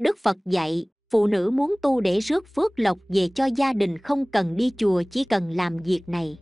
đức phật dạy, phụ nữ muốn tu để rước phước lộc về cho gia đình không cần đi chùa, chỉ cần làm việc này.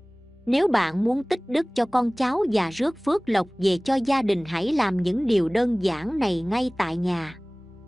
Nếu bạn muốn tích đức cho con cháu và rước phước lộc về cho gia đình, hãy làm những điều đơn giản này ngay tại nhà.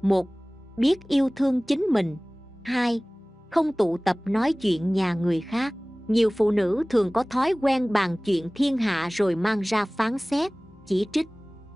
Một, biết yêu thương chính mình. Hai, không tụ tập nói chuyện nhà người khác. Nhiều phụ nữ thường có thói quen bàn chuyện thiên hạ rồi mang ra phán xét, chỉ trích.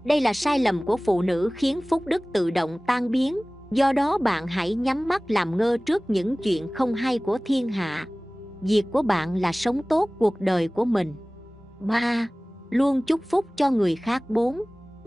Đây là sai lầm của phụ nữ khiến phúc đức tự động tan biến do đó bạn hãy nhắm mắt làm ngơ trước những chuyện không hay của thiên hạ. Việc của bạn là sống tốt cuộc đời của mình. Ba, luôn chúc phúc cho người khác. Bốn,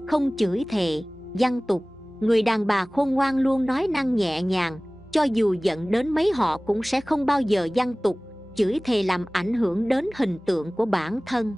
không chửi thề văn tục. Người đàn bà khôn ngoan luôn nói năng nhẹ nhàng, cho dù giận đến mấy họ cũng sẽ không bao giờ văn tục. Chửi thề làm ảnh hưởng đến hình tượng của bản thân.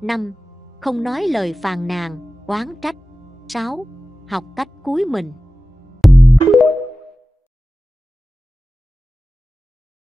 Năm, không nói lời phàn nàn, oán trách. Sáu, học cách cúi mình.